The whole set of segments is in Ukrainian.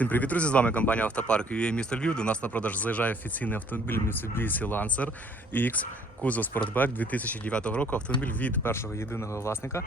Всім привіт, друзі! З вами компанія Автопарк UA місто Львів. До нас на продаж заїжджає офіційний автомобіль Mitsubishi Lancer X, кузов Sportback 2009 року. Автомобіль від першого єдиного власника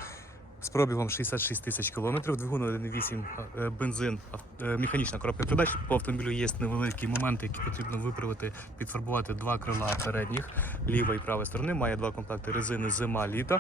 з пробігом 66 тисяч кілометрів, двигун 1.8 е, бензин, е, механічна коробка передач. По автомобілю є невеликі моменти, які потрібно виправити, підфарбувати два крила передніх, ліва і права сторони. Має два комплекти резини зима літо.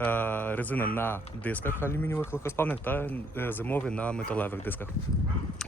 Е, Резина на дисках алюмінієвих легкосплавних та зимові на металевих дисках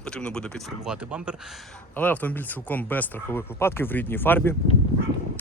потрібно буде підфарбувати бампер. Але автомобіль цілком без страхових випадків в рідній фарбі.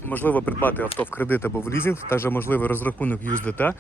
Можливо придбати авто в кредит або в лізинг, також можливий розрахунок USDT.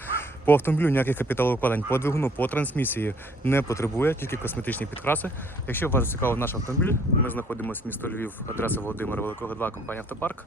По автомобілю ніяких капіталовкладень по двигуну, по трансмісії не потребує, тільки косметичні підкраси. Якщо вас цікавив наш автомобіль, ми знаходимося в місто Львів, адреса Володимира Великого 2, компанія Автопарк.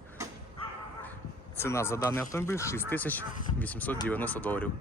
Ціна за даний автомобіль 6890 доларів.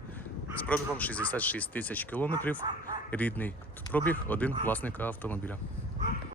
З пробігом 66 тисяч кілометрів. Рідний. Пробіг один власника автомобіля.